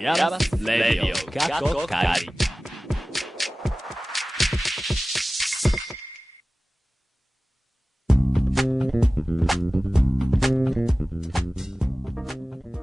ヤマスレディオ過去仮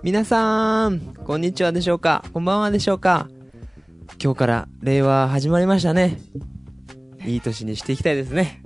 皆さん、こんにちはでしょうか？こんばんはでしょうか？今日から令和始まりましたね。いい年にしていきたいですね。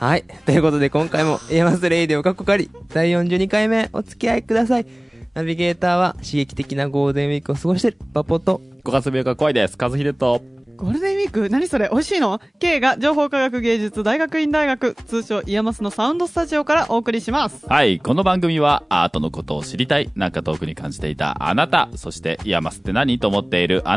はい。ということで今回もエアマスレイディオカッコカリ第42回目お付き合いください。ナビゲーターは刺激的なゴールデンウィークを過ごしてるパポと5月病が怖いです。和秀と。ゴールデンウィーク何それ美味しいの ?K が情報科学芸術大学院大学、通称 IAMAS のサウンドスタジオからお送りします。はい。この番組はアートのことを知りたい、なんか遠くに感じていたあなた、そして IAMAS って何と思っているあ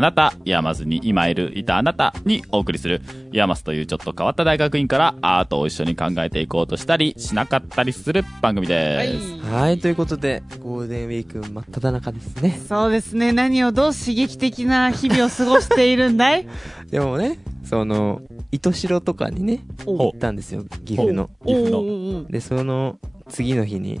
なた、 IAMAS に今いる、いたあなたにお送りする、 IAMAS というちょっと変わった大学院からアートを一緒に考えていこうとしたり、しなかったりする番組です。はい。ということで、ゴールデンウィーク真っ只中ですね。そうですね。何をどう刺激的な日々を過ごしているんだい？でもね、その、糸代とかにね、行ったんですよ、岐阜の。岐阜ので、その次の日に。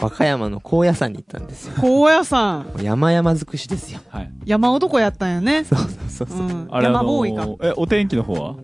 和歌山の高野山に行ったんですよ。高野山。山々尽くしですよ。はい。山男やったんやね。そうそうそうそう。うん。あれ山ボーイか。あのーえ、お天気の方は？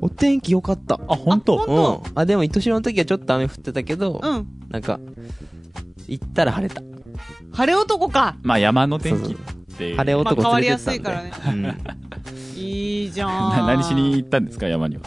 お天気良かった。あ、本当？あほうん。あ、でも、糸代の時はちょっと雨降ってたけど、うん。なんか、行ったら晴れた。晴れ男か。まあ山の天気そうっていう。晴れ男まあ変わりや連れてったんで。すいからね。うん。いいじゃ。なん 何しに行ったんですか、山には？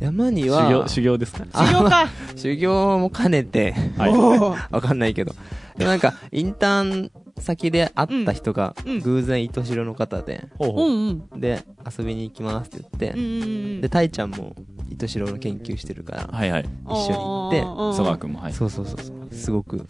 山には、修行、修行ですか？修行か。修行も兼ねて、はい。わかんないけど。でもなんか、インターン先で会った人が偶然糸代の方で、うほうほう。んうん。で、遊びに行きますって言ってうん、うんうん。で、タイちゃんも糸代の研究してるから、はいはい。一緒に行って行曽川くんも、はい。そうそうそうそう。すごく、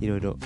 いろいろ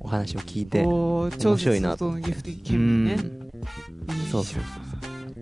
お話を聞いて、面白いなそのギフトう。ん。いいそうそう。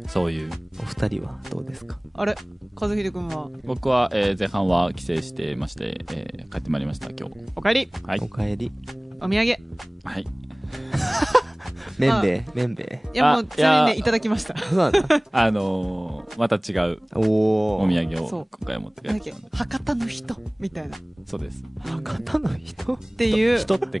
そういう。お二人はどうですか？あれ？和秀くんは、僕は、えー前半は帰省してまして、えー帰ってまいりました、今日。お帰り、はいお。帰り。お土産。いはい。めんべい、めんべい。や、あもう、ちなみにね、いやいただきました。そうなんだ。あのー、また違うお土産をそう今回持って帰なんだっけ。博多の人みたいな。っそうです。博多の人？ていう、人って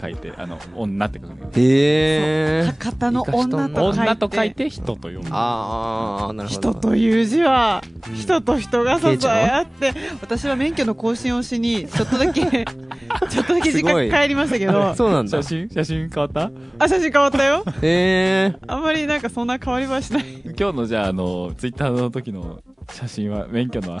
書いて、あの、女って書くんだへー。博多の女と書いて。女と書いて人と読む。あー、なるほど。人という字は、うん人と人が支え合って、私は免許の更新をしに、ちょっとだけ、ちょっとだけ時間すごい帰りましたけど、そうなんだ写。真？写真変わった？あ、写真変わったよ。へー。あんまりなんかそんな変わりはしない。今日のじゃあ、あの、ツイッターの時の写真は、免許の、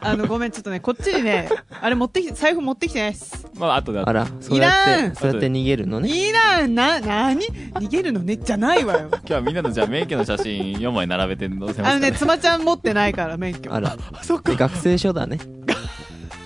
あの、ごめん、ちょっとね、こっちにね、あれ持ってきて、財布持ってきてないっす。まあ、後で後であら、そうやって、そうやって逃げるのね。いいな、な、なに逃げるのね、じゃないわよ。今日はみんなのじゃあ免許の写真4枚並べて載せました、あのね、妻ちゃん持ってないから、免許。あら。そっで学生証だね。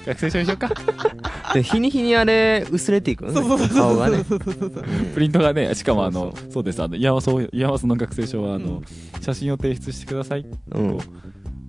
学生証にしようか。で、日に日にあれ、薄れていくのね。そうそうそう顔がね。そうそうそうそう。プリントがね、しかもあの、そそうです、あの、 IAMAS を、 IAMAS の学生証は、あの、うん写真を提出してください。うん。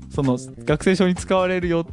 その、学生証に使われるよ、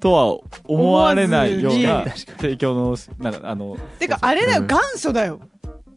とは思われないような提供の、なんか、あの、てか、あれだよ、うん願書だよ。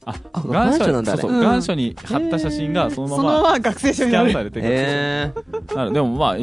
あ、あ願書なんだそうそう、うん願書に貼った写真がそのそのまままま学生証になる。スキャンされてへー。なるでもまあ、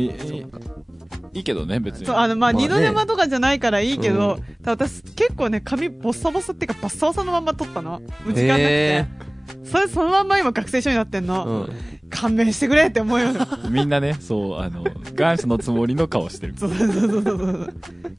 いい、けどね、別に。そう、あの、まあ、まあね二度手間とかじゃないからいいけど、うんただ私、結構ね、髪ボッサボサっていうか、バッサバサのまま撮ったの。もう時間なくへて。それそのまんま今学生証になってんの。うん。勘弁してくれって思うよ。みんなね、そう、あの、願書のつもりの顔してる。そうそうそうそうそう。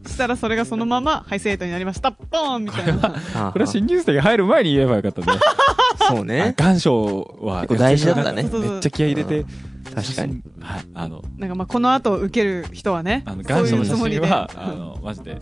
したらそれがそのまま、はい、生徒になりました。ポーンみたいな。あこれは新入生が入る前に言えばよかったね。そうね。願書は、結構大事だったねそうそうそうめっちゃ気合い入れて、確かに。はい、あの、なんかまあ、この後受ける人はね、あの、そうい願書の写うつもりで。真は、あの、マジで、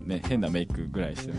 ね、変なメイクぐらいしてね。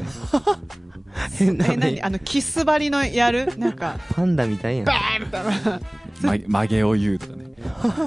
変なえ、何？ね。あの、キス張りのやる？なんか、パンダみたいやんバ。ーンみたいな。ま曲げを言うとかね。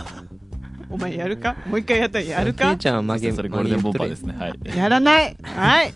お前やるか？もう一回やったらやるケイかちゃんは曲げ、それゴールデンボンバーですね。はい。やらないはい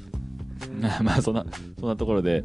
まあ、そんな、そんなところで、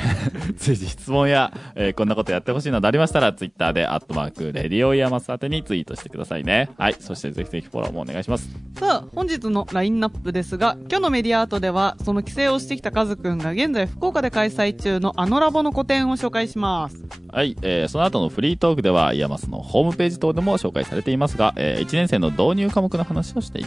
随時質問や、えーこんなことやってほしいなどありましたら、ツイッターで、アットマーク、レディオイヤマス宛てにツイートしてくださいね。はい。そして、ぜひぜひフォローもお願いします。さあ、本日のラインナップですが、今日のメディアアートでは、その帰省をしてきたカズくんが現在福岡で開催中の anno labの個展を紹介します。はい。えーその後のフリートークでは、 IAMASのホームページ等でも紹介されていますが、え1年生の導入科目の話をしてい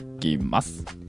きます。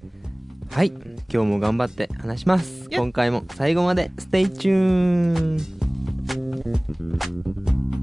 はい。今日も頑張って話します。今回も最後まで Stay t u ne。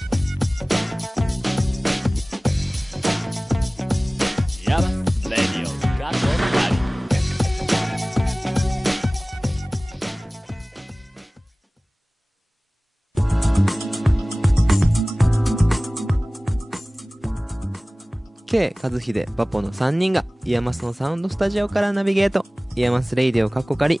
ケイ、カズヒデ、バポの3人が、 IAMASのサウンドスタジオからナビゲート。 IAMAS Radio カッコカリ。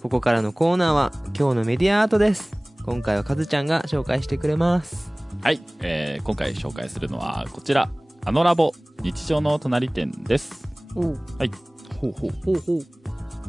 ここからのコーナーは、今日のメディアアートです。今回はカズちゃんが紹介してくれます。はい、えー、今回紹介するのはこちら anno lab日常の隣展ですはいほうほう。ほうほう。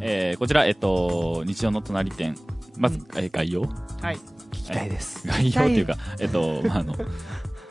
えー、こちらえっと日常の隣展まず、うんえー概要はい。聞きたいです。概要っていうかえっとまああの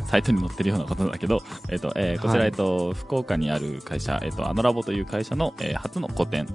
サイトに載ってるようなことだけど、えっとえーこちら、はいえっと、福岡にある会社、えっと、アノラボという会社の、えー初の個展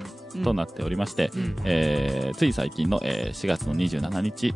となっておりまして、うん。えーつい最近の、えー4月の27日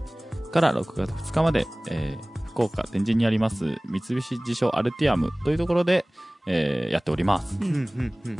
から6月2日まで、えー福岡天神にあります三菱地所アルティアムというところで、えーやっておりますうん、うん、うん。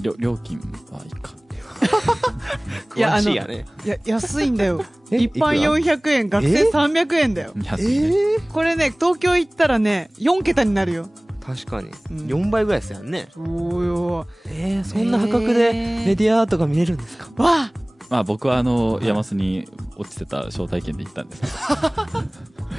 料料金はいいか 詳しいやね。いや、安いんだよ。え？一般いくら？400円、学生え？300円だよ。安いね、これね、東京行ったらね、4桁になるよ。確かに。うん4倍ぐらいですよね。そうよ。えー、そんな破格でメディアアートが見れるんですか？わあまあ僕はあの山須に落ちてた招待券で行ったんですけど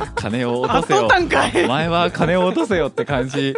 金を落ととせよお前は金を落とせよって感じ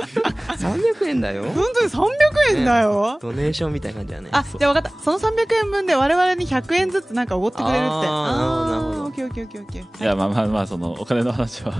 ?300 円だよ。本当に300円だよ。ドネーションみたいな感じだね。あ、じゃあ分かった。その300円分で我々に100円ずつなんかおごってくれるって。あーなるほどオッケーオッケーオッケーオッケー。いやまあまあまあそのお金の話は、ま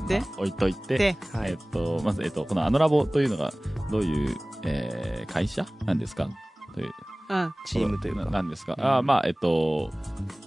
うん。で？あ、置いといてで、はいえっと、まず、えっと、このアノラボというのが、どういう、えー会社なんですか？という。うん。チームというなか。なんですか、うんあーまあ、えっと、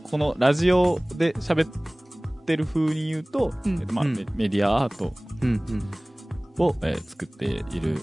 このラジオで喋ってる風に言うと、うんえっとまあうんメメディアアートうん、うん。を、えー作っている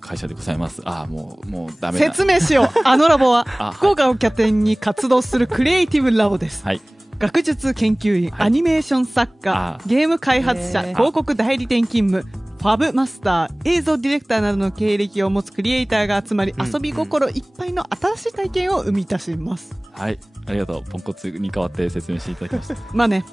会社でございます。ああ、もう、もうダメだ。説明しよう。あのラボは、あ福岡を拠点に活動するクリエイティブラボです。はい。学術研究員、はいアニメーション作家あ、ゲーム開発者、広告代理店勤務、ファブマスター、映像ディレクターなどの経歴を持つクリエイターが集まり、うん遊び心いっぱいの新しい体験を生み出します。はい。ありがとう。ポンコツに代わって説明していただきました。まあね。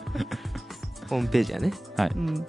ホームページやね。はい。うん。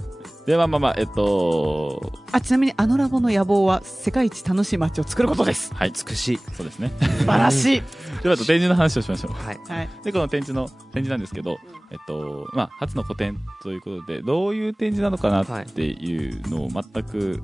で、まあまあまあ、えっと、あ、ちなみにあのラボの野望は世界一楽しい街を作ることです。はい。美しい。そうですね。素晴らしい。では、展示の話をしましょう。はい。はい。で、この展示の、展示なんですけど、えっと、まあ、初の個展ということで、どういう展示なのかなっていうのを全く、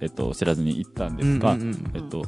えっと、知らずに行ったんですが、うんうんうんえっと、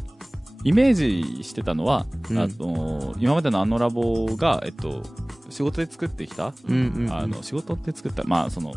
イメージしてたのは、うんあの、今までのあのラボが、えっと、仕事で作ってきた、うんうんうん。あの、仕事で作った、まあ、その、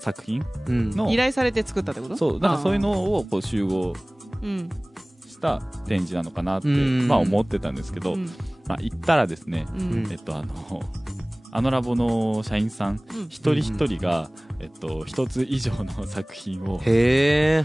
作品？うん、の。依、頼されて作ったってこと？そう、なんかそういうのをこう集合うん。した展示なのかなって、うん。まあ思ってたんですけど、うん。まあ行ったらですね、うん。えっとあの、あのラボの社員さん、うん。一人一人が、えっと、一つ以上の作品を、へえ。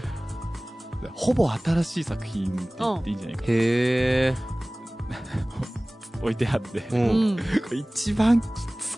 ほぼ新しい作品って言っていいんじゃないか、へえ。置いてあって、一番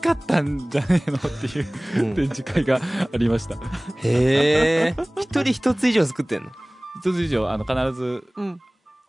きつかったんじゃねえの？っていううん展示会がありました。へえ。一人一つ以上作ってんの？一つ以上、あの、必ずうん。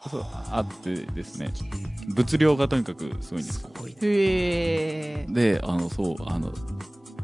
そうあってですね、物量がとにかくすごいんですよ。ごいね。へえ。で、あの、そう、あの、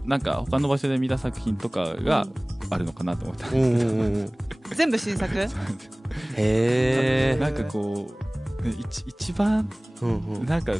なんか他の場所で見た作品とかがあるのかなと思ったんうんですうんうんうん。全部新作？へけど、え。なんかこう、ね一一番、うんうん。なんか、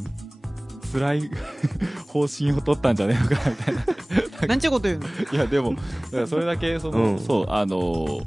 辛い 方針を取ったんじゃねえのかなみたいな。なんちゅうこと言うの？いや、でも、だからそれだけ、その、うんそう、あの、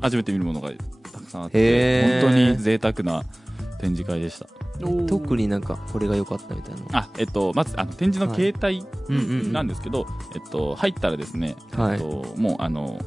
初めて見るものがたくさんあっへて、ー本当に贅沢な展示会でした。特になんかこれが良かったみたいな。あ、えっと、まず、あの、展示の形態うんうんうんなんですけど、えっと、入ったらですね、はいえっと、もう、あの、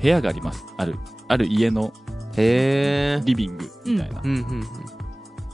部屋があります。ある、ある家のへえ。リビングみたいな。うんうん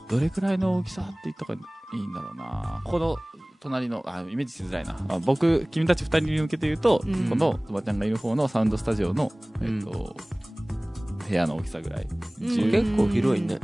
どれくらいの大きさって言ったかいいんだろうな。この、隣の、あ、イメージしづらいな。あ僕、君たち二人に向けて言うと、うんこの、とばちゃんがいる方のサウンドスタジオの、うんえっと、部屋の大きさぐらい。うんうん。10結構広いね。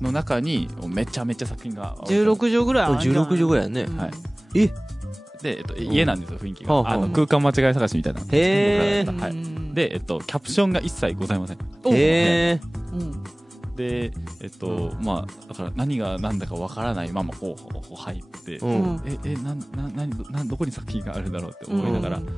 の中に、めちゃめちゃ作品が。16畳ぐらいあるんじゃない？16畳ぐらいやねうんはいえ？で、えっと、家なんですよ、雰囲気が。あの、空間間違い探しみたいな。へー僕らだったらはい。うんで、えっと、キャプションが一切ございません。おへえ。うんで、えっと、まあ、だから何が何だかわからないまま、こう、入って、う。うんんえ、え、なん、な、なに、な、どこに作品があるんだろうって思いながら、うんこ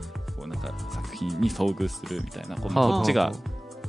う、なんか、作品に遭遇するみたいな、こはあこっちが、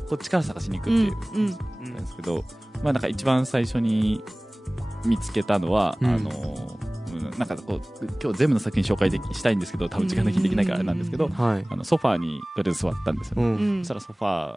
こっちから探しに行くっていう、うんなんですけど、まあなんか一番最初に見つけたのは、うんあの、うんなんかこう、今日全部の作品紹介できしたいんですけど、多分時間的にできないからあれなんですけど、はい。あの、ソファーにとりあえず座ったんですようね。うんん。そしたらソファ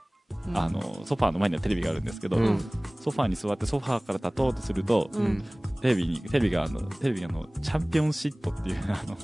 あの、ソファーの前にはテレビがあるんですけど、うん。ソファーに座ってソファーから立とうとすると、ううんん。テレビに、テレビがあの、テレビがあの、チャンピオンシットっていう、あの、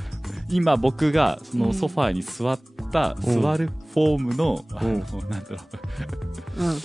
今僕がそのソファーに座った、うん座るフォームの、あの、うんなんだろう、うん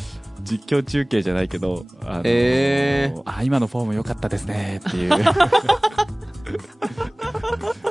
実況中継じゃないけど、あのへーあ、今のフォーム良かったですねっていう。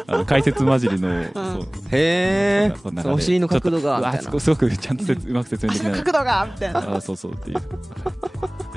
あの解説混じりの、そう。へえ。お尻の角度が、みあたいな。すご。すごくちゃんとせつうまく説明できない。角度がみたいな。あそうそうっていう。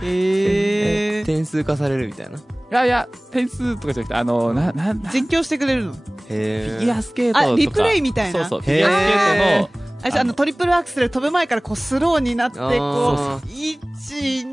へえ。点数化されるみたいな。いやいや、点数とかじゃなくて、あの、な、な、実況してくれるの？へィギュアスケートとか。あリプレイみたいな。そうそう、フィギュアスケートの、あじゃああのトリプルアクセル飛ぶ前からこうスローになってこあう1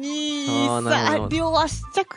2あーなるほど3両足着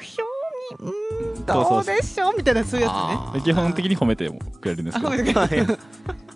氷にうーんどうでしょうみたいなそういうやあで基本的に褒めてもくれるんですけど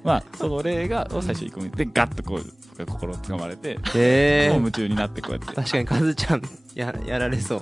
まあ、それが、を最初1個見て、ガッとこう、心をつかまれて、え。もう夢中になってこうやって。確かにカズちゃん、や、やられそう。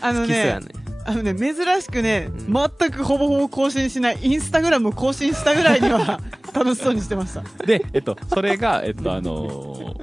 あのね。あのね珍しくねうん全くほぼほぼ更新しないインスタグラムを更新したぐらいには楽しそうにしてましたで、えっと、それが、えっと、あの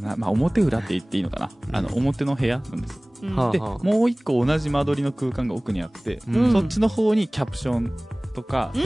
まあ、表裏って言っていいのかな。あの、表の部屋なんです。よ。うん。で、もう一個同じ間取りの空間が奥にあって、うん。そっちの方にキャプションとかが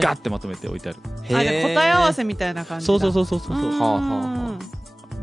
ガッてまとめて置いてある。あじゃあ答え合わせみたいな感じだ。そうそうそうそうそう。う。はあはあは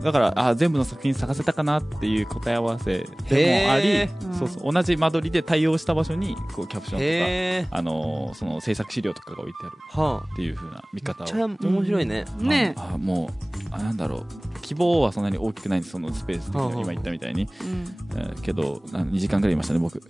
だから、あ全部の作品探せたかなっていう答え合わせでもありそうそう、同じ間取りで対応した場所に、こう、キャプションと。か、あのーその制作資料とかが置いてあるはっていう風な見方を。あ。めっちゃ面白いね。ねああもう、あなんだろう、希望はそんなに大きくないんです、そのスペース的にははあはあ今言ったみたいに。うんえーけど、な2時間くらいいましたね、僕。へ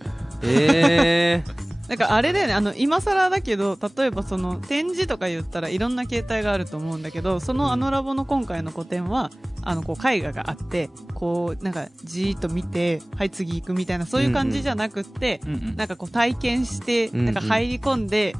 え。なんかあれだよね、あの、今更だけど、例えばその展示とか言ったらいろんな形態があると思うんだけど、そのあのラボの今回の個展は、あの、こう絵画があって、こう、なんかじーっと見て、はい次行くみたいな、そういう感じじゃなくって、うんうんなんかこう体験して、うんうんなんか入り込んで、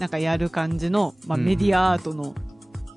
なんかやる感じの、まあうんメディアアートの、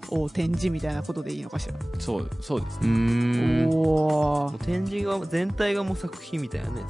を展示みたいなことでいいのかしら。そう、そうですね。お展示が、全体がもう作品みたいなね。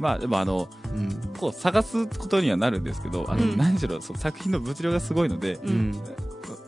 まあ、でもあの、うん。こう探すことにはなるんですけど、あの、うん何しろそう作品の物量がすごいので、ううんん。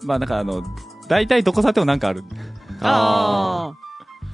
まあなんかあの、大体どこ触ってもなんかある。あ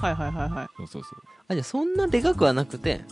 あ。はいはいはいはい。そうそうそう。あ、じゃあそんなでかくはなくて、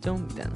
ちょんみたいな。い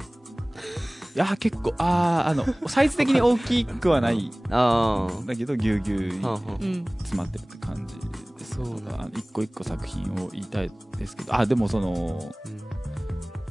やー結構、ああ、あの、サイズ的に大きくはない。ああ。だけど、ぎゅうぎゅう。詰まってるって感じですそうだ一個一個作品を言いたいですけど、あ、でもその、うん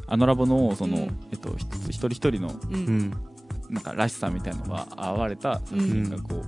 あのラボの、その、うんえっと、一つ一人一人の、う。うんん。なんからしさみたいなのが現れた作品がこう、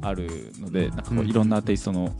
あるので、なんかこう、うんいろんなテイストの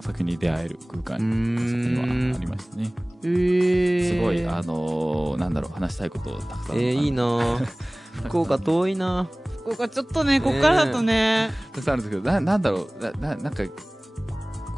作品に出会える空間うーん。作品はありましたね。えー、すごい、あのーなんだろう、話したいことたくさん。えー、いいな。ぁ 福岡遠いな。ここちょっとね、ここからだとね、たくさんあるんですけど、な、なんだろう、な、ななんか、こ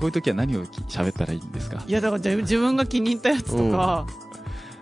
ういう時は何をき喋ったらいいんですか？いやだからじゃあ自分が気に入ったやつとか、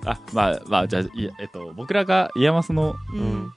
あ、まあ、まあ、じゃあ、えっと、僕らが IAMASのうん。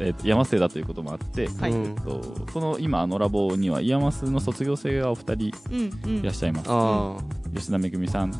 えっと、 IAMAS生だということもあって、はいうんえっと、この今、 anno labには、 IAMASの卒業生がお二人うん。うん。いらっしゃいます。あ吉田めぐみさんっ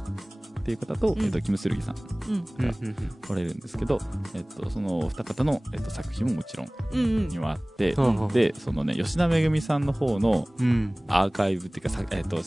ていう方と、うんえっと、キムスルギさんうん。あうんうんおられるんですけど、えっと、そのお二方の、えっと、作品ももちろんうん。うんにはあって、うんうんで、そのね、吉田めぐみさんの方のうんアーカイブっていうか、さえっと、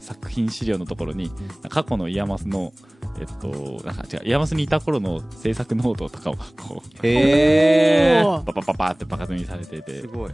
作品資料のところに、過去の IAMASの、えっと、なんか違う、 IAMASにいた頃の制作ノートとかをこう、へパパパパってバカ積みにされていて。す、ごい。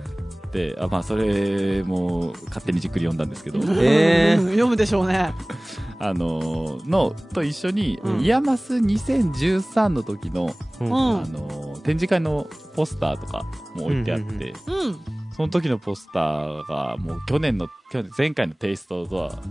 で、あまあ、それも勝手にじっくり読んだんですけど、へー。うん読むでしょうね。あのーの、と一緒に、うん。 IAMAS 2013の時の、ううん。ん。あのー展示会のポスターとかも置いてあって、うんうんうん。うん。その時のポスターが、もう去年の、去年、前回のテイストとは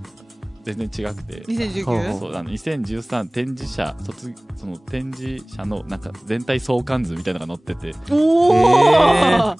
全然違くて、2019? そう、あの、2013展示者、卒、その展示者の、なんか全体相関図みたいなのが載ってて、おー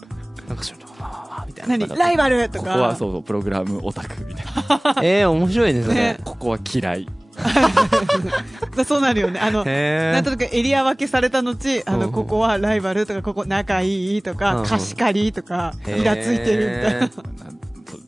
なんかその、わーわーわーみたいな。何ライバルとか。ここはそうそう、プログラムオタクみたいな。えー、面白いね、それ。ねここは嫌い。だ そうなるよね。あの、なんとなくエリア分けされた後、あの、ここはライバルとか、ここ仲いいとうんかう、ん。貸し借りとか、イラついてるみたいな。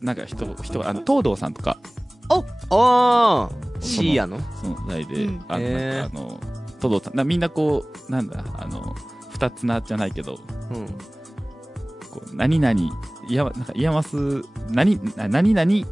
なんか人、人が、あの、東堂さんとか、あー、シーヤの？その代で、うん。あの、なんかあの、東堂さん、なみんなこう、なんだ、あの、二つなじゃないけど、うん。こう何々、いや、なんか、イヤマス、何、な何々、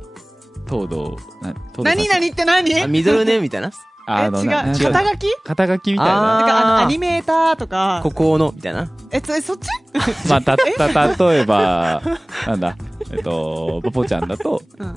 東堂、な東堂さん。何々って何？あ、ミドルネームみたいな？あのえ、違う。肩書き？肩書きみたいあな。てか、あの、アニメーターとか。こ、この、みたいな？え、そそっち？まあ、た、た、例えば、なんだ、えっと、ポポちゃんだと、うん。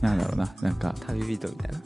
なんだろうな、なんか、旅人みたいな？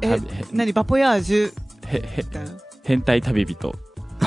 えへ、何？バポヤージュ？へ、へ。変態旅人、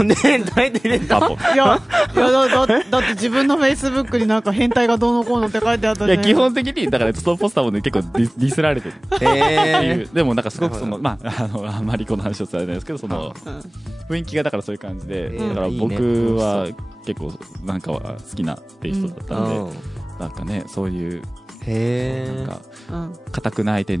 ねえ、出た。バポ。いや、いやだ、だ、だって自分のフェイスブックになんか変態がどうのこうのって書いてあったじゃんいや、基本的に、だから、そのポスターもね、結構ディディスられてるっていえう。でも、なんかすごくその、まあ、あの、あんまりこの話を伝えないですけど、その、うん雰囲気がだからそういう感じで、えーだから僕は結構、なんかは好きなっていう人だったんで、ー。うんなんかね、そういう、へー。なんか、うん。硬くない展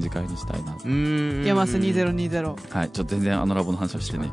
示会にしたいな。うーん。ヤマス2020。はい、ちょっと全然あのラボの話をしてね。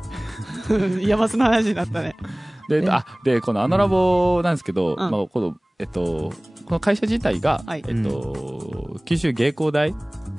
ヤマスの話になったね。で、ねあ、で、このあのラボなんですけど、んまあ、この、えっと、この会社自体が、はいえっと、九州芸工大、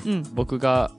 うん。僕が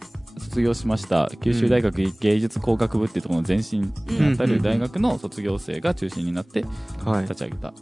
卒業しました、九州大学芸術工学部っていうところの前身にあたうんる大学の卒業生が中心になってはい。立ち上げた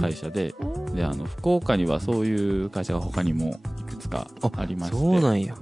会社で、で、あの、福岡にはそういう会社が他にもいくつかありまして、そうなんや。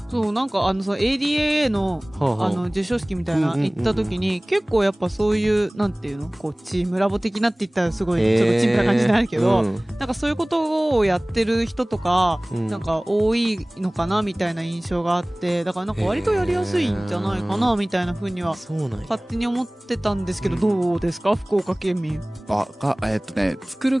そう、なんかあの、その ADAA の、はあはあ。あの、授賞式みたいな行った時に、結構やっぱそういう、なんていうの？こう、チームラボ的なって言ったらすごい、ちょっとチンプな感じになるけど、うん。なんかそういうことをやってる人とか、うん。なんか多いのかなみたいな印象があって、だからなんか割とやりやすいんじゃないかなみたいな風には、そうなんや。勝手に思ってたんですけど、どうですか？福岡県民。あ、が、えっとね、作る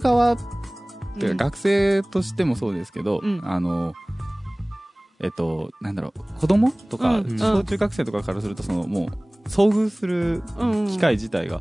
側っていうか学生としてもそうですけど、うん。あの、えっと、なんだろう、子供とか、うん。小中学生とかからすると、その、もう、遭遇する機会自体が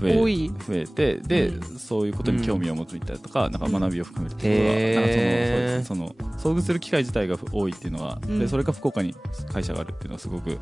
増え、増えて、で、うそういうことに興味を持つみたいなとか、なんか学びを深めるっていうんかその、遭遇する機会自体が多いっていうのは、うん。で、それが福岡に会社があるっていうのはすごく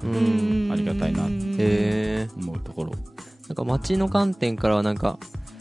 ありがたいなへえ。思うところ。なんか街の観点からはなんか、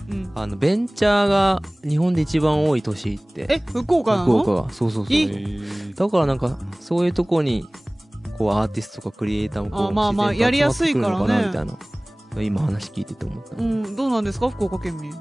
うんあの、ベンチャーが日本で一番多い都市って。え、福岡なの？福岡が。そうそうそう。だからなんか、そういうとこに、こう、アーティストとかクリエイターもこう、あまあまあ自然とやりやすいからね集まってくるのかなみたいな。今話聞いてて思った。うん、どうなんですか？福岡県民。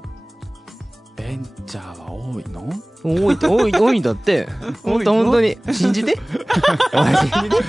ベンチャーは多いの？多い多い、多いんだって。本当本当に。信じて？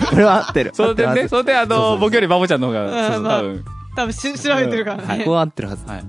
これは合ってる。それでね、それであの、僕よりバボちゃんの方が、そうそうまあ多分、多分し調べてるからね。ここは合ってるはず。はい。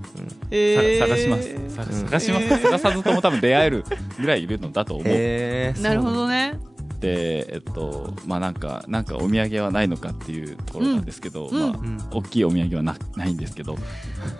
えーさ探します。探します。えー探さずとも多分出会えるぐらいいるのだと思う。なるほどね。で、えっと、まあなんか、なんかお土産はないのかっていうところなんですけど、うんまあ、うん大きいお土産はなないんですけど、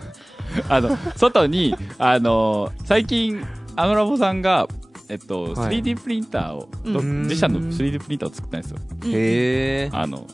あの、外に、あの、最近、アノラボさんが、えっと、はい 3D プリンターを、うん自社の 3D プリンターを作ったんですよ。うんへえ。あの、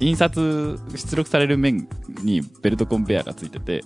印刷、出力される面にベルトコンベヤーがついてて、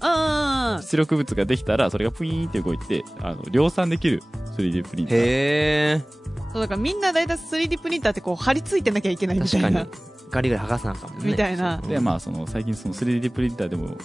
あ出力物ができたら、それがプイーンって動いて、あの、量産できる 3D プリンター。へえ。あ。そうだからみんな大体 3D プリンターってこう貼り付いてなきゃいけないみたいな確かに。。ガリガリ剥がさなあかんもんね。みたいなで、まあ、その、最近その 3D プリンターでも、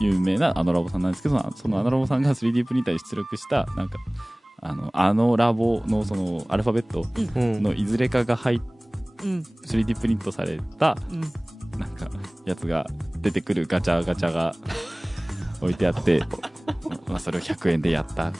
有名なあのラボさんなんですけど、そのあのラボさんが 3D プリンターに出力した、なんか、あの、あのラボのその、アルファベットうん。のいずれかが入っうん。3D プリントされた、うん。なんか、やつが出てくるガチャガチャが置いてあって、まあ、それを100円でやった。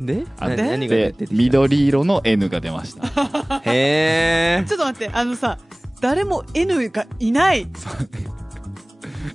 で？あな何がで出て、緑色の N が出ました。へえ。ちょっと待って、あのさ、誰も N がいない。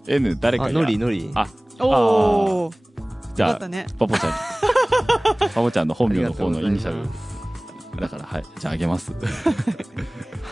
N 誰かあ、が。ノリノリ。あ、おー。じゃあ、ね。パポちゃんに。パポちゃんの本名の方のイニシャル。だから、はい。じゃあ、あげます。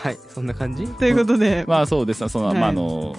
はい、そんな感じ？ということで、まあ、そうです。その、はいまあ、あの、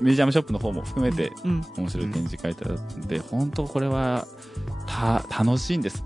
ミュージアムショップの方も含めて、うん。面白い展示会だったんで、本当これは、た、楽しいんです。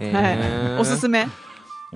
へはい。ーおすすめ。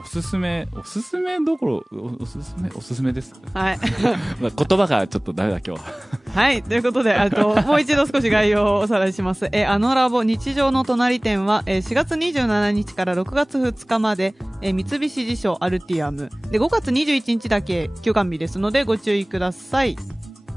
おすすめ、おすすめどころ、おおすすめ、おすすめです。はい。まあ言葉がちょっとダメだ今日は。はい。ということで、あと、もう一度少し概要をおさらいします。えー、 anno lab日常の隣展は、えー4月27日から6月2日まで、えー三菱地所アルティアム。で、5月21日だけ休館日ですので、ご注意ください。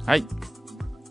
はい。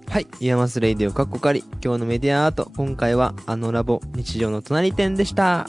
はい。 IAMAS Radio カッコカリ。今日のメディアアート。今回は anno lab日常の隣展でした。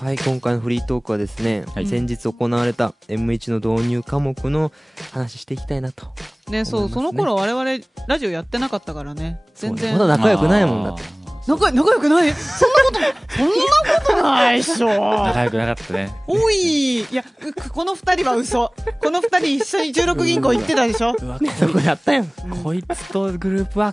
はい、今回のフリートークはですね、はい先日行われた M1 の導入科目の話していきたいなと。ね、そう、思いますねその頃我々、ラジオやってなかったからね。全然。まだ仲良くないもんだって。仲、仲良くない？そんなこと、そんなことないっしょ。仲良くなかったね。おいいや、うこの二人は嘘。この二人一緒に16銀行行ってたでしょ？うわ、そこやったよ。こいつとグループワー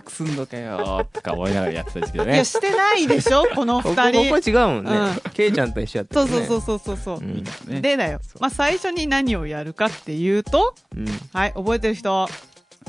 クすんのかよ、とか思いながらやってた時期だねいや、。してないでしょ？この二ここ、こ。違うもんねうん。ケイちゃんと一緒やったよね。そうそうそうそうそう。うん。ねでだよ。まあ、最初に何をやるかっていうと、うん。はい、覚えてる人。は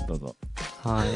どうぞ。はい。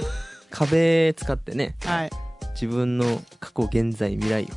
壁使ってね、い。自分の過去、現在、未来を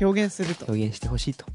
表現すると。表現してほしいと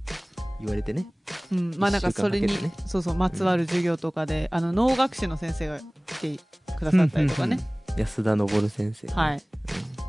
言われてね。うん。まあ、なんかそれに一週間かけて、そうそう、まつわる授業とかで、あの、脳学士の先生が来てくださったりとかね。安田昇先生。はい。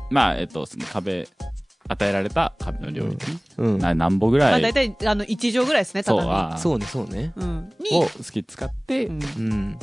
まあ、えっと、その壁、与えられた壁の領域、うん。な何歩ぐらい、まあ、大体、あの、1畳ぐらいですね、そう、畳。あーそうね、そうね。うん。をに、好き使って、うん、うん。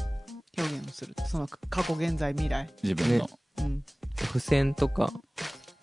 表現をすると。その、過去、現在、未来。自分の、ねうん。付箋とか、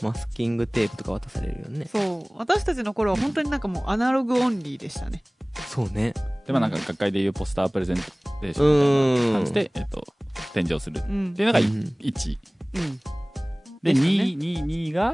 マスキングテープとか渡されるよね。そう。私たちの頃は本当になんかもうアナログオンリーでしたね。そうね。で、まあなんか学会でいうポスタープレゼンテーションみたいな感じで、えっと、展示をする。っうんて。いうのがうん1。うん。で、でしたね2、2、2が、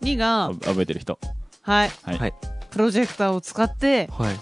2が、覚えてる人。はい。はい。はいプロジェクターを使って、はい。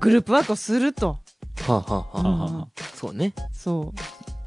グループワークをすると。はあ、はあはあ、はあはあはそうね。そ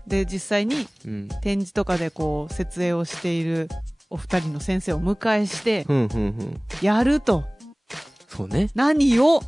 う。で、実際にうん。展示とかでこう、設営をしているお二人の先生をお迎えして。やると。そうね。何を？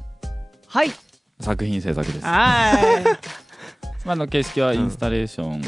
はい。作品制作です。は まあ、あの形式はインスタレーション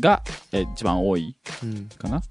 が、え一番多いうん。かな。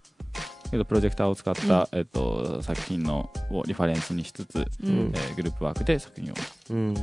けど、プロジェクターを使った、えっと、作品のをリファレンスにしつつ、え。ーグループワークで作品をうん。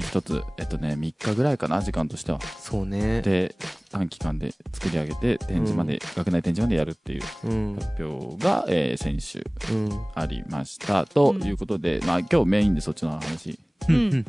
一つ、えっとね、3日ぐらいかな、時間としては。そうね。で、短期間で作り上げて、展示まで、学内展示までやるっていううん。発表が、えー先週うん。ありました。ということで、まあ今日メインでそっちの話しうん。うん。よ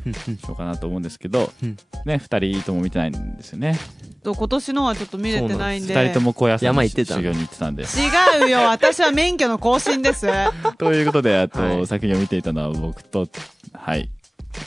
うかなと思うんですけど、うんね、二人とも見てないんですよね。と、今年のはちょっと見れてないんで。二人とも高野山山行ってた修行に行ってたんで。違うよ。私は免許の更新です。ということで、あと、はい作品を見ていたのは僕と、はい。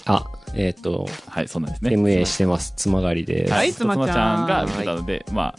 あ、えっ、と、はい、そうなんですね。MA してます。つまがりです。はいつまちゃんつまちゃんが見てたので、まあ、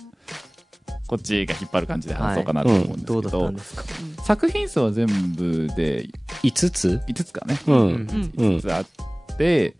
こっちが引っ張る感じで話そうかなと思うんですけどうだったどんですか？作品数は全部で5つ？5つかね。うん。うん。うん5つあって、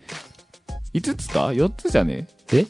5つか ?4 つじゃね？え？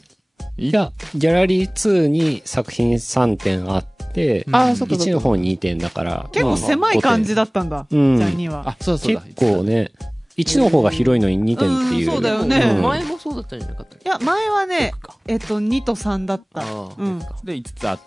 い？いや、ギャラリー2に作品3点あって、うんあ、そっかそっ1のか。方2点だから。結構狭い感じだ。だったんだ。うんじゃあ2は。あ、そうだそうだ。結構ね、1の方が広いのに2点っていう。うんそうだよね。うん。前もそうだったんじゃなかったっけ？いや、前はね、そっか。えっと、2と3だった。ああ、うん。で、5つあっ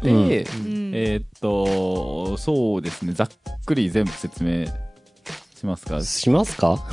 て、うん。うん。えーっと、そうですね、ざっくり全部説明しますか？しますか？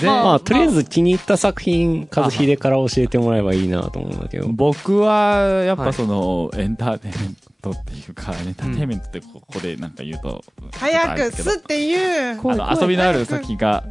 全ままあ、とりあえず気に入った作品、和秀から教えてもらえばいいなと思うんだけど。僕は、やっぱはいその、エンターテインメントっていうか、エンターテインメントってここでなんか言うと、早く、すって言う。あの、遊びのある作品が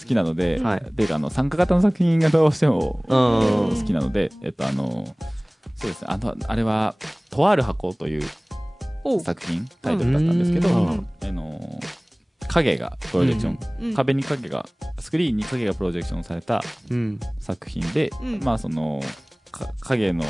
好きなので、はいっていうか、あの、参加型の作品がどうしてもうん好きなので、えっと、あの、そうですね、あの、あれは、とある箱という作品、タイトルだったんですけど、うん。あの、影がプロジェクション、うん。壁に影が、スクリーンに影がプロジェクションされたうん。作品で、うん。まあその、か影の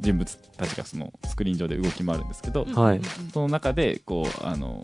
人物たちがそのスクリーン上で動き回るんですけど、うん。はい。その中で、こう、あの、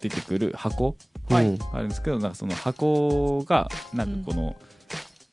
出てくる箱はい。があるんですけど、なんかその箱が、なんかこの、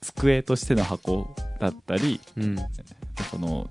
机としての箱だったり、うん。この、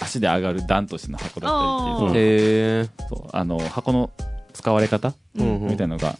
足で上がる段としての箱だったりっていう。そうあの、箱の使われ方うんみたいなのが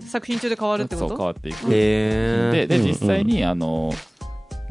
作品中で変わるってこそう変とわっていく。へで、で、うん。実際に、あの、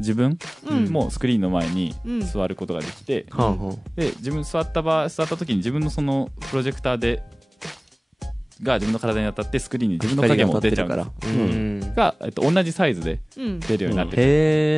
自分うんもスクリーンの前にうん座ることができて、で、自分座った場合、座った時に自分のそのプロジェクターで、が自分の体に当たってスクリーンに自分の影も出ちゃうから。うん。が、えっと、同じサイズでうん出るようになってて、へ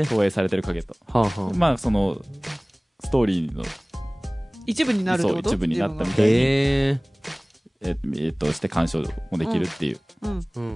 え。投影されてる影と。はんはん。まあ、その、ストーリーの、一部になるってこと？そう一部になったみ自たいにへえ。ええっと、して鑑賞もできるっていう。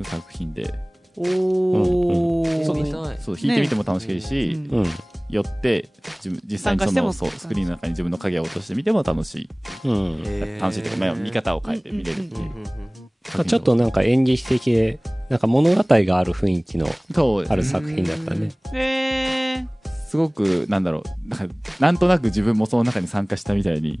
作品で、うんおうん。そうそう、弾いてみても楽しいし、うん。うん。寄って、自分、実際にその、参加してもそう、スクリーンの中に自分の影を落としてみても楽しい。うん。楽しいというか、まあ見方を変えて見れるっていう。ちょっとなんか演劇的で、なんか物語がある雰囲気のそうですある作品だったね。へー。すごく、なんだろう、なんか、なんとなく自分もその中に参加したみたいに。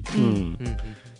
うん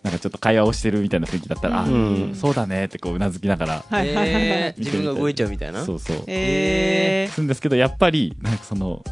なんかちょっと会話をしてるみたいな雰囲気だったら、あ、うん。そうだねってこう、うなずきながら、はい。はいはいはいへー自分が動いちゃうみたいな？そうそう。へするんですけど、やっぱり、なんかその、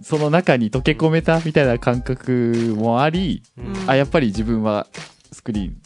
その中に溶け込めたみたいな感覚もあり、うん。あ、やっぱり自分はスクリーン、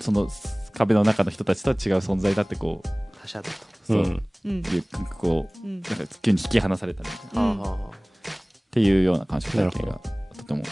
その壁の中の人たちとは違う存在だってこう、他者だと。そう、うん。うんいう感覚を、うん。なんか急に引き離されたみたいな、っうんはあ。はていうような感触体験が、とても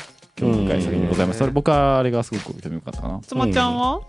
興味深い作品でございます。うんそれ僕はあれがすごく興味深かったかな。つまちゃんは？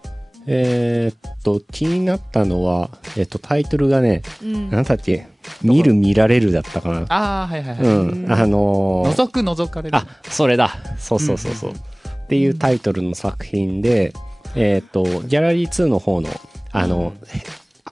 えーっと、気になったのは、えっと、タイトルがね、うんなんだっけ、見る見られるだったかな。ああ、はいはいはい。うん。あのー覗く覗かれる。あ、それだ。そうそうそうそう。っていうタイトルの作品で、えーっと、ギャラリー2の方の、あの、へ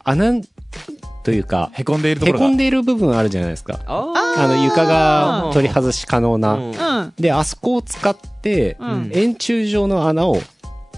穴というか、へこんでいるところが。へこんでいる部分あるじゃないですか。ああの、床が取り外し可能な。で、あそこを使って、うん円柱状の穴を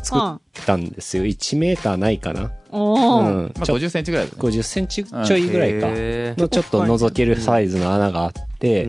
作ったんですよ。1メーターないかな。うん。まあ、ちょ50センチぐらいだね。50センチちょいぐらいか。のちょっと覗けるサイズの穴があって、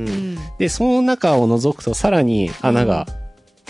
で、その中を覗くとさらに穴が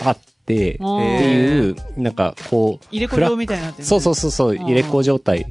あって、っていう、なんかこう、入れ子状みたいになってるそうそうそうそう、入れ子状態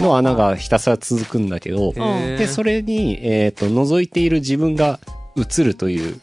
の穴がひたすら続くんだけど、で、それに、えっ、と、覗いている自分が映るという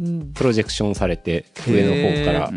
うん。プロジェクションされて、上の方から。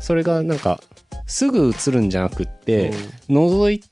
それがなんか、すぐ映るんじゃなくって、覗い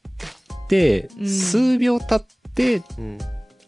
てう、ん。数秒経って、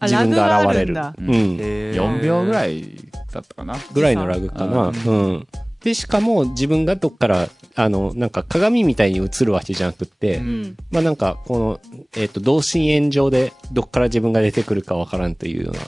自分が現れる。うん。へー。4秒ぐらいだったかな。ぐらいのラグかな。ううん。で、しかも自分がどっから、あの、なんか鏡みたいに映るわけじゃなくって、うん。まあなんか、この、えっ、と、同心円状でどっから自分が出てくるかわからんというような。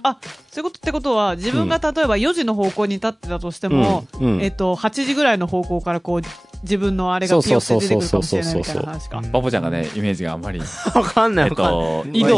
あそういうことってことは自分が例えば4時の方向に立ってたとしても、うん。うん。えっと、8時ぐらいの方向からこう自分のあれがピヨって出てくるかもしれないみたいな話か。バボちゃんがね、イメージがあんまり、わかんないえっわかんと、ない。井戸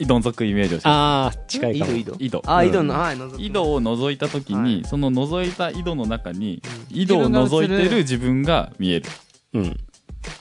井戸覗くイメージをしてああ、近いかも。井戸、井戸。井戸。あ、井戸うんの、はい、井戸を覗いた時に、はいその覗いた井戸の中に、井戸を覗いてる自分が見える。うん。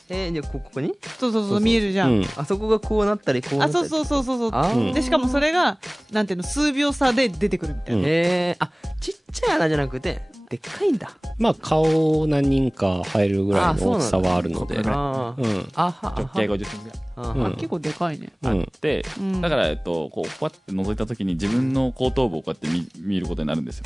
えー、じゃあこここに？そうそうそう見えるじゃ。うんん。あそこがこうなったり、こうなったり。あそうそうそうそうそうでしかもそれがなんていうの数秒差で出てくるみたいな、うんえー、あ、ちっちゃい穴じゃなくて、でっかいんだ。まあ、顔何人か入るぐらいの大きさはあるので。あーうん。あは、直径50センチぐらいあうん。は、結構でかいね、あっうん。て、うん。だから、えっと、こう、こうやって覗いた時に自分の後頭部をこうやって見見ることになるんですよ。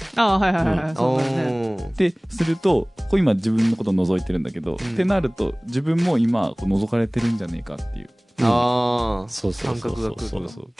ああはいはいはいはい、うん。そうだね。で、すると、こう今自分のことを覗いてるんだけど、ん。ってなると、自分も今、こう覗かれてるんじゃねえかっていう。あーそうそうそうそう。感覚が来るそうそう。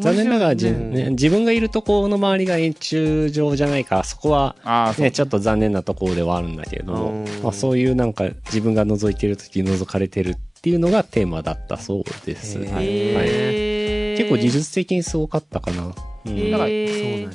残念ながらねね、自分がいるところの周りが円柱状じゃないから、そこは、ね、ちょっと残念なところではあるんだけれどもうん、まあ、そういうなんか自分が覗いてる時覗かれてるっていうのがテーマだったそうです。はい。結構技術的にすごかったかな。だから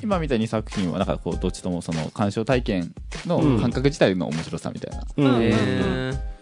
今みたいに作品は、なんかこう、どっちともその、鑑賞体験の感覚自体の面白さみたいな。うんうん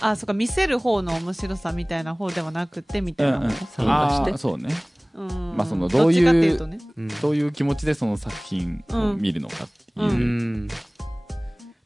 あそうか見せる方の面白さみたいな方ではなくてみたいな、参加してあーそうね。うん。まあそのどういうどっちかっていうとね。うん。どういう気持ちでその作品を見るのかっていう。うん。うん。で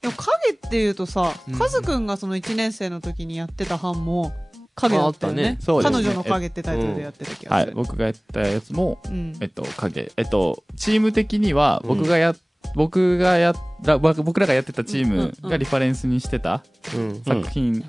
も影っていうとさ、うん。カズくんがその1年生の時にやってた班も影だったよね。ああったね。そうですね彼女の影ってタイトルでやってた気がする、。はい。僕がやったやつも、うん。えっと、影。えっと、チーム的には、うん。僕がや、僕がやら、僕僕らがやってたチームがリファレンスにしてたうん。作品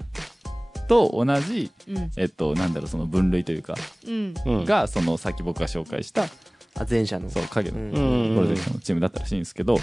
と同じ、うんえっと、なんだろう、その分類というか、うんうん。が、その、さっき僕が紹介した、あ、前者の。そう、影の。プロジェクションのチームだったらしいんですけど、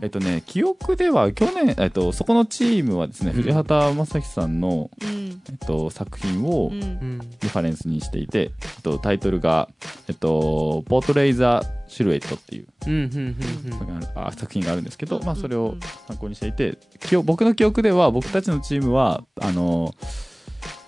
えっとね、記憶では去年、えっと、そこのチームはですね、うん。藤畑正樹さんの、うん。えっと、作品を。リファレンスにしていて、えっと、タイトルが、えっと、ポートレイザーシルエットっていう作品があるあ作品があるんですけど、うんまあ、それを参考にしていて、僕の記憶では僕たちのチームは、あの、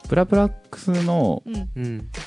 プラプラックスの。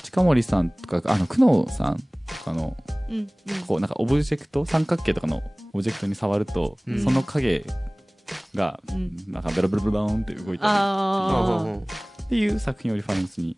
近森さんとか、あの、久納さんとかの、うんうん。こう、なんかオブジェクト、三角形とかのオブジェクトに触ると、うん。その影が、うん。なんかベロベロベローンって動いたああうんりっていう作品をリファレンスに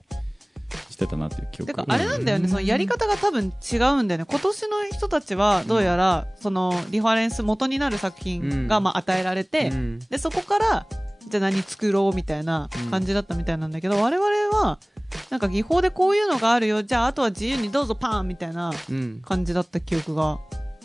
してたなっていう記憶てかあれなんだよね、そのやり方が多分違うんだよね今年の人たちはどうやらそのリファレンス元になる作品がまあ与えられて、うんでそこからじゃあ何作ろうみたいな感じだったみたいなんだけど、我々はなんか技法でこういうのがあるよ。じゃああとは自由にどうぞパンみたいなうん。感じだった記憶が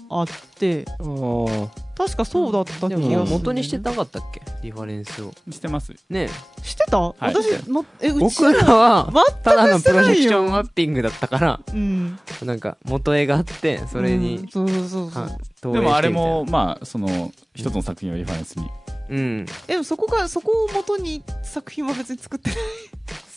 あって。あー。確かそうだった気でがする、も元にしてなかったっけ？リファレンスを。してます。ね。してた、い。私もえうち僕らは、ただのプロジェクションマはッピングだったから、うん。なんか元絵があって、それうんに、そうそうそうそう。でもあれも、まあ、その、一つの作品をリファレンスに。うん。でもそこがそこをもとに作品は別に作ってない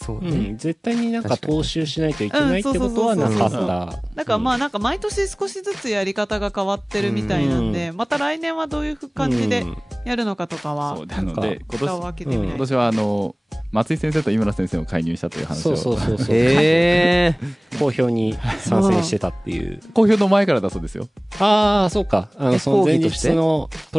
そうね。うん、絶対になんか踏襲しないといけないってことはなかった。だからまあなんか毎年少しずつやり方が変わってるみたいなんで、また来年はどういう感じでうんやるのかとかは、そう、なので、今年、開けてみない今年はあの、松井先生と井村先生を介入したという話そを。うそうそうそう。え好評に参戦してたっていう。公表の前からだそうですよ。ああ、そうか。あえの、その前講義として？日のプ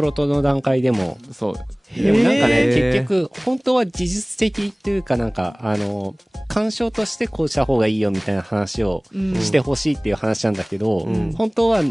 ロトの段階でも。そう。でもなんかね、結局、本当は技術的っていうかなんか、あの、干渉としてこうした方がいいよみたいな話をうんしてほしいっていう話なんだけど、うん本当は、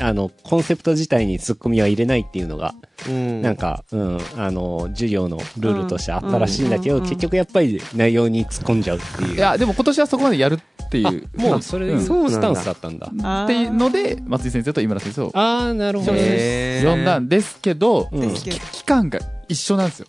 あの、コンセプト自体にツッコミは入れないっていうのが、ー。うん。なんか、うん、あの、授業のルールとしてあったらしいんだけど、うん結局やっぱり内容に突っ込んじゃうっていう。いや、でも今年はそこまでやるっていあう。もうそれ、んそうなんだスタンスだったんだ。っていうので、松井先生と井村先生をああ、なるほど。呼んだんですけど、うんですけど期間が一緒なんですよ。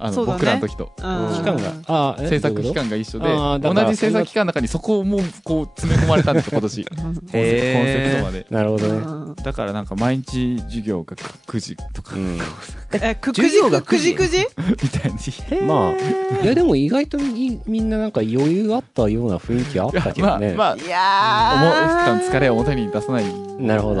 あの、僕らの時と。うん期間が、ああ、え制作期間が一緒で、同じ制作期間の中にそこをもう、こう、詰め込まれたんですよ、今年。コンセコンセプトまで。なるほどね。うんだからなんか毎日授業が9時とか、うん。え、くくじ授業がくじ？くじ みたいに。まあ、いやでも意外とみみんななんか余裕あったような雰囲気あったけまあ、どね。まあ、いや思う疲れを表に出さない。なるほど。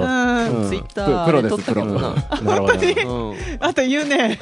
ツイッタープロです撮ったけどな。なるほどね。うん。あと言うね。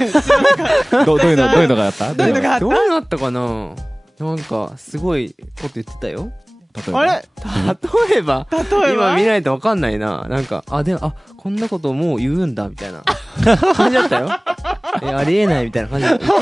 どうどういうの、どういうのがあった？どういうのがあった？どうなった？かな？なんか、すごいこと言ってたよ。例えば？あれ？例えば、例えば？今見ないとわかんないな。なんか、あ、でも、あ、こんなこともう言うんだ、みたいな。感じだったよ。え、ありえないみたいな感じだったよ。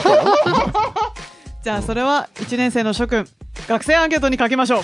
じゃあそれは1年生の諸君、学生アンケートに書きましょう。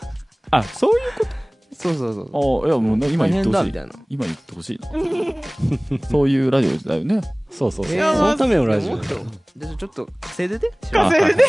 あ、そういうこそうそうそう。とあいや、もうな今言ってほしい。今言ってほしいな。そういうラジオだよね。そうそうそう。いやそのためのラジオちょっと稼いでて。稼いで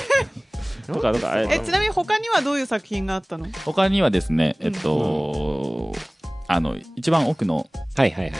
とか、とか、ええ、ちなみに他にはどういう作品があったの？他にはですね、えっと、あの、一番奥のはいはいはい。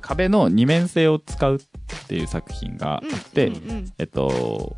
壁の二面性を使うっていう作品があって、うんうんえっと、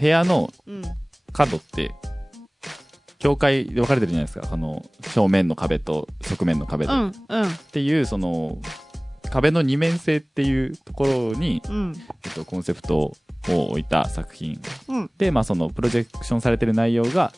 部屋のうん角って、境界で分かれてるじゃないですか。あの、正面の壁と側面の壁で。っうんうんていう、その、壁の二面性っていうところに、うんえっと、コンセプトを置いた作品うんで、まあ、その、プロジェクションされてる内容が、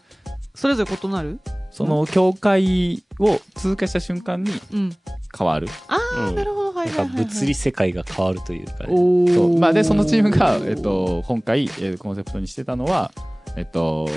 それぞれ異なる？その境界を通過した瞬間にうん変わる。ああ、うんなるほどはいはいはいはい物理世界が変わるというかね。おーそう。まあ、で、そのチームが、えっと、今回、えーコンセプトにしてたのは、えっと、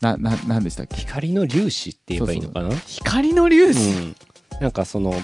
な、な、なんでしたっけ？光の粒子って言えばいいのかな？光の粒子？うん。なんかその、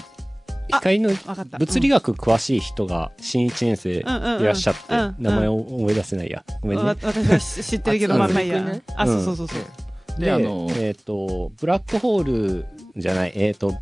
光のわかった。物理学詳しい人が新1年生いらっしゃって名前を思い出せないや。ごめんわね。私は知知ってるけどあまあまあいいや。あそう。そうそうそうで、であのえっと、ブラックホールじゃない、えっと、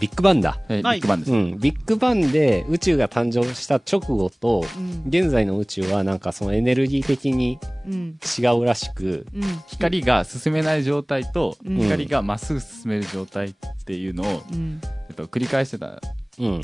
ビッグバンだ。ビッグバンです。うん、ビッグバンで宇宙が誕生した直後と、うん。現在の宇宙はなんかそのエネルギー的にうん。違うらしく、うん。光が進めない状態と、うん。光がまっすぐ進める状態っていうのを、うん。えっと、繰り返してた。うん。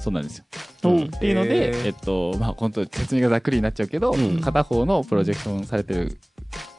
そうなんですよ。うん。っていうので、えっと、まあ、本当説明がざっくりになっちゃうけど、うん。片方のプロジェクションされてる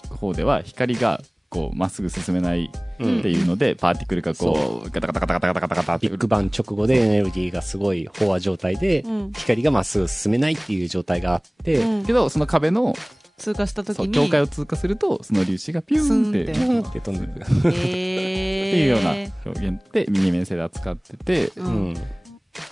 方では、光が、こう、まっすぐ進めないうんっていうので、パーティクルがこう、ガタガタガタガタガタガタガタってビッグバン直後でエネルギーがすごい飽和状態で、うん光がまっすぐ進めないっていう状態があって、うんけど、その壁の通過した時に境界を通過するとその粒子がピューンってピューンって飛んでる。っえていうような表現で二面性で扱っててううんん。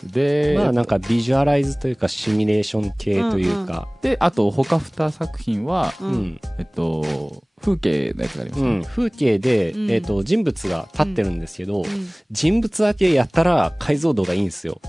で、まあなんかビジュアライズというかシミュレーション系というか、であと他2作品は、ううんん。えっと風景のやつがありますね、うん。風景で、うんえっと、人物が立ってるんですけど、うん人物だけやったら解像度がいいんですよ。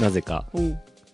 なぜか。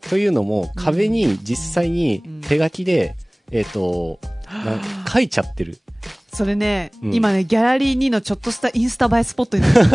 というのも、壁に実際に手書きで、えっ、と、な書いちゃってる。それね、うん今ね、ギャラリー2のちょっとしたインスタ映えスポットになってる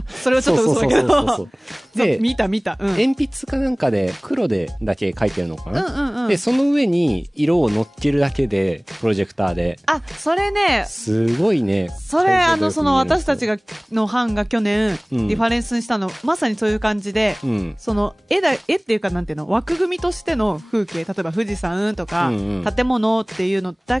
それはちょっと嘘だけど。で、見た見た。うん。鉛筆かなんかで黒でだけ書いてるのかうんな、うんうん。で、その上に色を乗っけるだけで、プロジェクターで。あ、それね、すごいね。それ、あの、その私たちが。が、の班が去年、うんリファレンスにしたの、まさにそういう感じで、うん。その、絵だ、絵っていうかなんていうの、枠組みとしての風景、例えば富士山とか、うんうん建物っていうのだ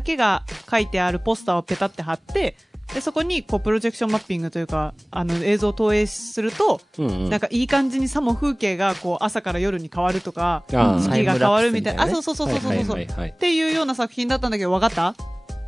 けが書いてあるポスターをペタって貼って、で、そこに、こう、プロジェクションマッピングというか、あの、映像を投影すると、うんうん。なんかいい感じにさも風景がこう朝から夜に変わるとか、あー四季が変わるみたいな。あ、タイムラそうそうそうそうそうそう。っていうような作品だったんだけど、分かった？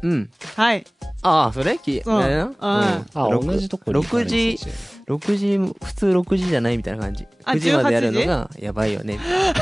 うん。はい。ああ、それ？き、うんんあ、六同じとこに行かな6い時選手、6時、普通6時じゃないみたいな感じ。あ9時？までやるの18が、やばいよね。みたいな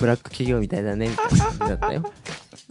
ブラック企業みたいだね、みたいな感じだったよ。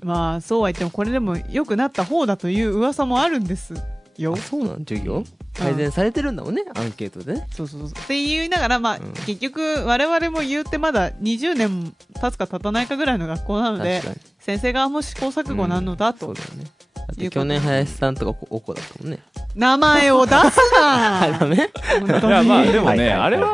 まあ、そうは言っても、これでも良くなった方だという噂もあるんですよあ、。そうなん授業？改善されてるんだもんね、アンケートでね。そうそうそう。って言いながら、まあ、うん結局、我々も言うてまだ20年経つか経たないかぐらいの学校なので確かに、先生側も試行錯誤なのだとそう。だよね。だって去年林さんとかおおこだったもんね。名前を出す あ、なダメ？本当いやまあに。でもね、はいはいはいあれは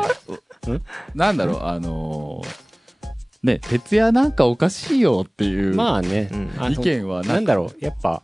ん？なんだろうあのーね徹夜なんかおかしいよっていうまあね、意見はなんだろう、やっぱ、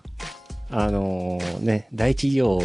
あのーね、大企業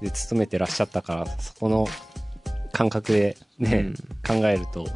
で勤めてらっしゃったから、そこの感覚でね、考えると、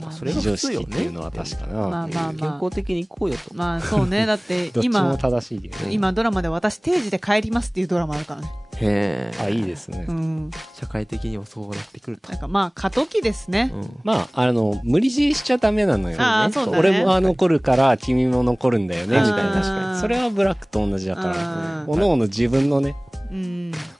まあ、それが非常普通よね。識っていうのは確かな。まあまあ健まあ。康的に行こうよと。まあそうね。だって 今、正しいよね。今ドラマで私定時で帰りますっていうドラマあるからね。へえ。あ、いいですね。うん。社会的にもそうなってくるとな。んかまあ過渡期ですね。うんまあ、あの、無理強いしちゃダメなのよ。ああ、そうだね。俺も残るから君も残るんだよね、みたいな。うん確かに。それはブラックと同じだから。うんおのおの自分のね。うん。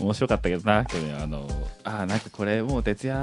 面白かったけどな去年あのあーなんかこれもう徹夜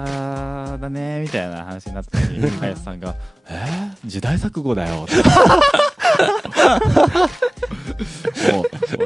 だねみたいな話になった時に林さんが「え？ー、時代錯誤だよ」って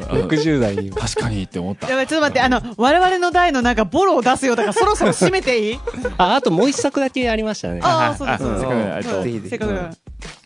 60代に。確かにって思ったやばい、ちょっと待って、あの、我々の代のなんかボロを出すよ。だからそろそろ締めていいあ、あともう。一作だけありましたね。ああ、そう。です、せっかくせっかく。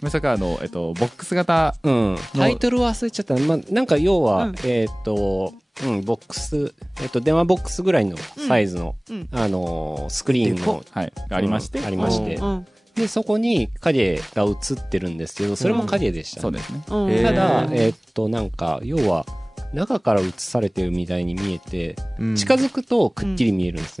まさかあの、えっと、ボックス型う。ん。タイトル忘れちゃった。まあ、なんか要は、う。んえっ、と、う。ん、ボックス、えっ、と、電話ボックスぐらいのサイズの、う。んあのースクリーンの、はいがありまして、う。んありましてう。ん。で、そこに影が映ってるんですけど、それも影でした、ねそうですねただ、えっ、と、なんか、要は、中から映されてるみたいに見えて、うん近づくとくっきり見えるんです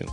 よ。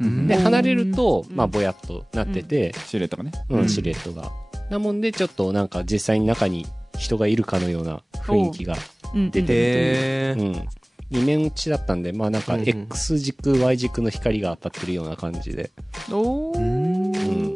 うんで、うん離れると、うんまあ、ぼやっとなってて、シルエットがねうん、うんシルエットが。なもんで、ちょっとなんか実際に中に人がいるかのような雰囲気がうん出てるという。うん。二面打ちだったんで、まあなんかうんうん X 軸、Y 軸の光が当たってるような感じで。うん。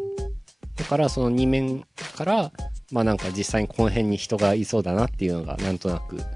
だからその二面から、まあなんか実際にこの辺に人がいそうだなっていうのがなんとなく、うんうん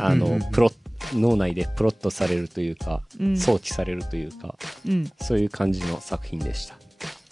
あのプロ、脳内でプロットされるというか、うん想起されるというか、うん。そういう感じの作品でした。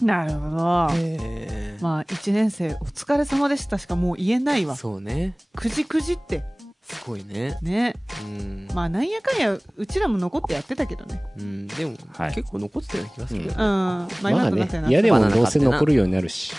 なるほど。まあ、一年生、お疲れ様でしたしかもう言えないわ。そうね。くじくじって。すごいね。ね。うん。まあ、なんやかんや、うちらも残ってやってたけどね。うん、でも、はい結構残ってたような気がするけどうん。ね。まあ、今なっては、な嫌でもどうせ残るようになるし。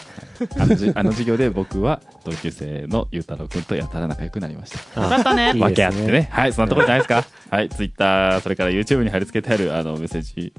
あのじあの授業で僕は同級生のゆうたろうくんとやたら仲良くなりました よかったねいいですね分け合ってね。はい、そんなところじゃないですか。はい、ツイッター、それから YouTube に貼り付けてある、あの、メッセージ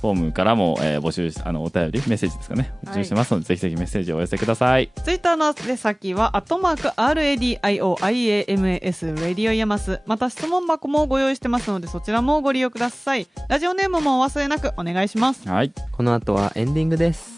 フォームからも、えー募集し、あの、お便り、メッセージですかね。募集してますので、ぜひぜひメッセージをお寄せください。ツイッターの出先は、アットマーク、RADIOIAMAS、ラディオヤマス。また質問箱もご用意してますので、そちらもご利用ください。ラジオネームもお忘れなくお願いします。はい。この後はエンディングです。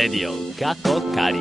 レディオ過去仮。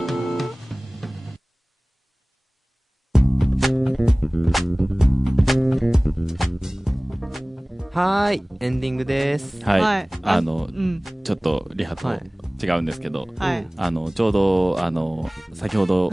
はーい、エンディングです。はい。はいあのう、ん。ちょっとリハとはい違うんですけど、はい。あの、ちょうど、あの、先ほど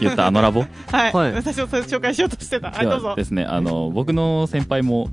言ったあのラボ？はい。はい私もそれ紹介しようとしてた。はい、どうぞで。すね、あの、僕の先輩も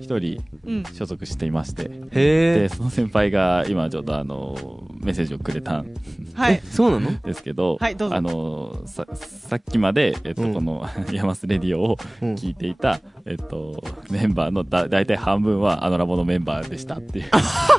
一人うん。所属していまして、へで、その先輩が今ちょっとあの、メッセージをくれたんはいえ、。そうなの？ですけど、はいどうぞあの、さ、さっきまで、えっと、うんこの、ヤマスレディオをうん聞いていた、えっと、メンバーのだ、だいたい半分はあのラボのメンバーでしたっていう。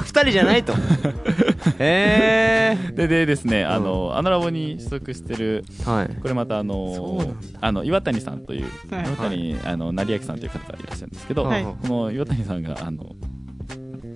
二人じゃないと。へ で、でですね、あの、あのラボに所属してる、ー。はい。これまたあのあの、岩谷さんという、はい岩谷、あの、成明さんという方がいらっしゃるんですけど、はいこの岩谷さんが、あの、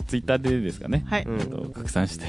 ツイッターでですかね、はい。うんえっと、拡散して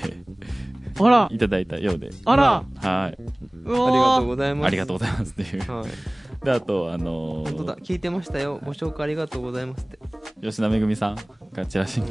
あら。いただいたようで、あら。はい。うありがとうございます。ありがとうございますっていう。はい。で、あと、あの本当だ、聞いてましたよ。ご紹介ありがとうございますって。吉田めぐみさんがチラシに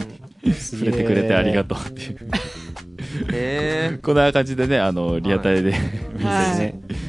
うん触れてくれてありがとうっていう。へこんな感じでね、あの、リアタイで、メッセーはい。ジ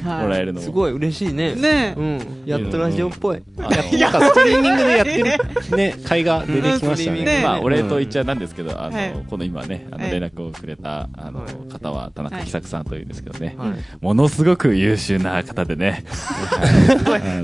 はいー。もらえるのも。すごい嬉しいね。ねえ。うん。やっとラジオっぽい。あのなんかストリーミングでやってる、ね、会が出てきましたうんね。ねまあ、お礼と言っちゃなんですけど、あの、はいこの今ね、あの、はい連絡をくれた、あの、はい方は、田中はい喜作さんというんですけどね、はい。ものすごく優秀な方でね、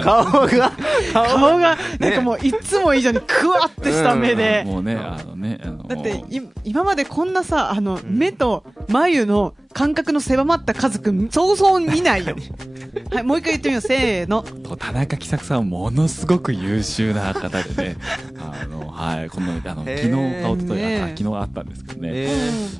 顔が、顔が、なんかもう、いつも以上にクワってした目で。もうね、あのね、あの、だって、い今までこんなさ、あの、目と眉の感覚の狭まった家族、そうそう見ないよ。はい、もう一回言ってみよう。せーの。と田中喜作さんはものすごく優秀な方でね、あの、はい、この、あの、昨日かおととい、昨日あったんですけどね、え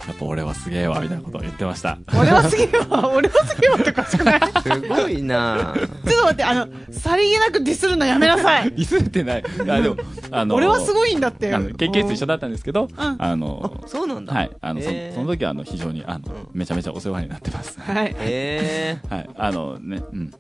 やっぱ俺はすげえわ、みたいなことを言ってました。俺はすげえわ。俺はすげえわってかしくない？ちょっー、すごいなと待って、あの、さりげなくディスるのやめなさい。ディスってない。あ、でも、あの、俺はすごいんだって。あの、研究室一緒だったんですけど、んあのあ、、そうなんだ。はい、あの、その時は、あの、非常に、あの、めちゃめちゃお世話になってます。はい。へはい、あのね、うん。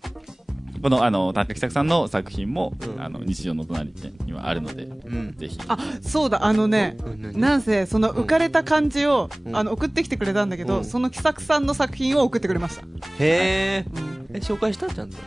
この、あの、田中喜作さんの作品も、うんあの、日常の隣にはあるので、ー。うん。ぜひ。あ、そうだ、あのね、うん何なんせ、その浮かれた感じを、うんあの、送ってきてくれたんだけど、うんその喜作さんの作品を送ってくれました。へー。うんえ、紹介したちゃんと？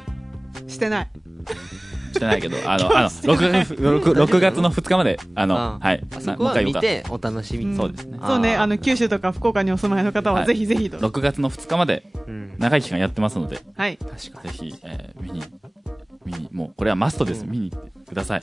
してない。してないけど、あの、あの、6月、6, 6月の2日まで、あの、あはい。あそこは見て、お楽しみに。そうですねそうね、あの、九州とか福岡にお住まいの方は、はいぜひぜひと。か。6月の2日まで、うん。長い期間やってますので、はい。確かぜひ、えー見に、見に、もう、これはマストです。うん見に行ってください。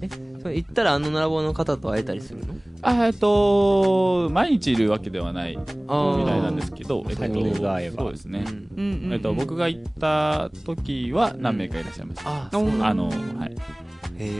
に。え、それ行ったらあの並ぼの方と会えたりするの？あ、えっと、毎日いるわけではないあみたいなんですけど、えっと、そうですね。うん。うんうんうん。えっと、僕が行った時は何名かいらっしゃいました。あ、の、はい。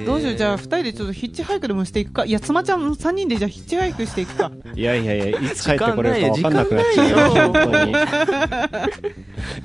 どうしよう、じゃあ、二人でちょっとヒッチハイクでもしていくか？いや、妻ちゃん三人でじゃあヒッチハイクしていくか？いやいやいや、いつ帰ってこれるか分かんなくなっちゃうよ、時間ないよ本当に。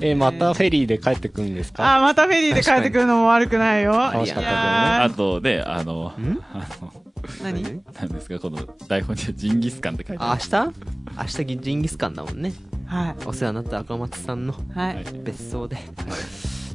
え、またフェリーで帰ってくるんですか？あー、またフェリーで帰ってくるのも悪くないよ。楽しかったけどねいやあとで、あの、ん？あの、ー何なんですか、この台本にはジンギスカンって書いてああ、る。明日？明日ジンギスカンだもんね。はい。お世話になった赤松さんのはい。はい別荘で、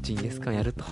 ジンギスカンやると。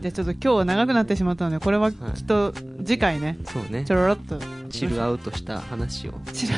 じゃあちょっと今日は長くなってしまったので、これはきっと次回ね、そうねちょ。ろろっと。チルアウトした話を。チラ、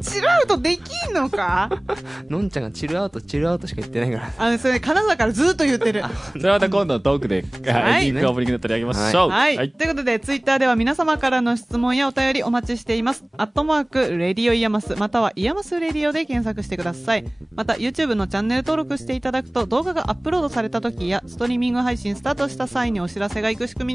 チラウトできんのか？のんちゃんがチルアウト、チルアウトしか言ってないから。あの、それ、金沢からずっと言ってる。それはまた今度のトークで、ははいい、リンクオープニングで取り上げましょう。はい。ということで、ツイッターでは皆様からの質問やお便りお待ちしています。アットマーク、 Radio IAMAS、または IAMAS Radio で検索してください。また、YouTube のチャンネル登録していただくと、動画がアップロードされた時や、ストリーミング配信スタートした際にお知らせが行く仕組み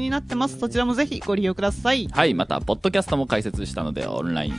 になってます。そちらもぜひご利用ください。はい、また、ポッドキャストも開設したので、オンライン、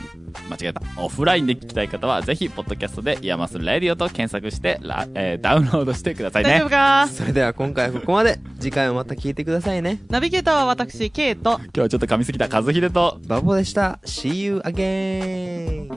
間違えた、オフラインで聞きたい方は、ぜひ、ポッドキャストで、 IAMAS Radio と検索して、ラえーダウンロードしてくださいね大丈夫。かそれでは今回はここまで。次回もまた聞いてくださいね。ナビゲーターは私、ケイト。今日はちょっと噛みすぎた、和秀と、バボでした。See you again!